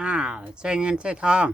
อ้าวใส่เงินใส่ทอง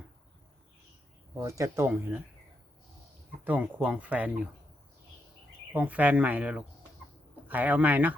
โอ้จะตรงอยู่นะตรงควงแฟนอยู่ ควงแฟนใหม่เลยลูกขายเอาใหม่เนาะ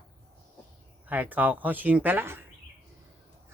ขายเก่าเขาชิงไปละ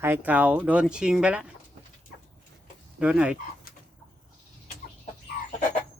ขายเก่าโดนชิงไปละโดนไหน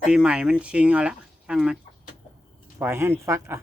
ปีใหม่มันชิงเอาละช่างมันปล่อยให้มันฟักอะ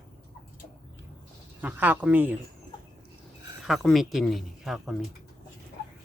ข้าวก็มีอยู่ข้าวก็มีกินนี่ข้าวก็มี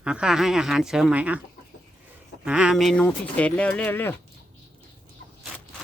อาข้าให้อาหารเสริมไหมอะอ่าเมนูพิเศษเร็วเร็วเร็ว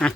อะ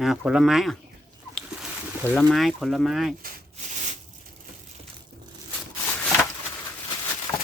อ่าผลไม้อะผลไม้ผลไม้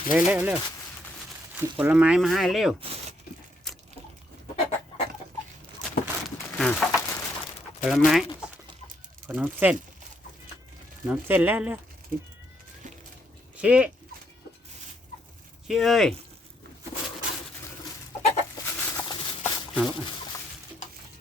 เร็วเร็วเร็วมีผลไม้มาให้เร็วอะผลไม้ขนมเส้นขนมเส้นแล้วเร็วชี้ ชี้เอ้ย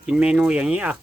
กินเมนูอย่างนี้เอา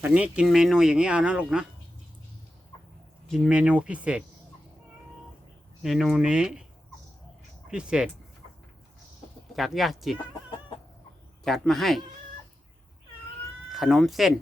วันนี้กินเมนูอย่างนี้เอานะลูกนะ กินเมนูพิเศษ เมนูนี้ พิเศษ จากยาจิต จัดมาให้ ขนมเส้น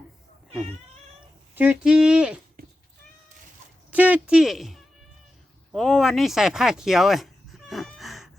จูจีจูจีโอ้วันนี้ใส่ผ้าเขียวเอ้ย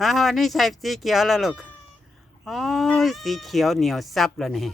อ่าวันนี้ใช้สีเขียวแล้วลูกโอ้ยสีเขียวเหนียวซับแล้วนี่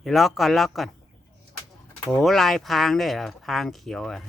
เดี๋ยวล็อกก่อนล็อกก่อนโหลายพรางด้วยเหรอพรางเขียวอะ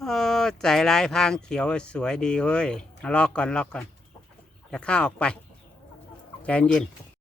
โอ้ใจลายพรางเขียวสวยดีเว้ยล็อกก่อนล็อกก่อนจะเข้าออกไปใจเย็น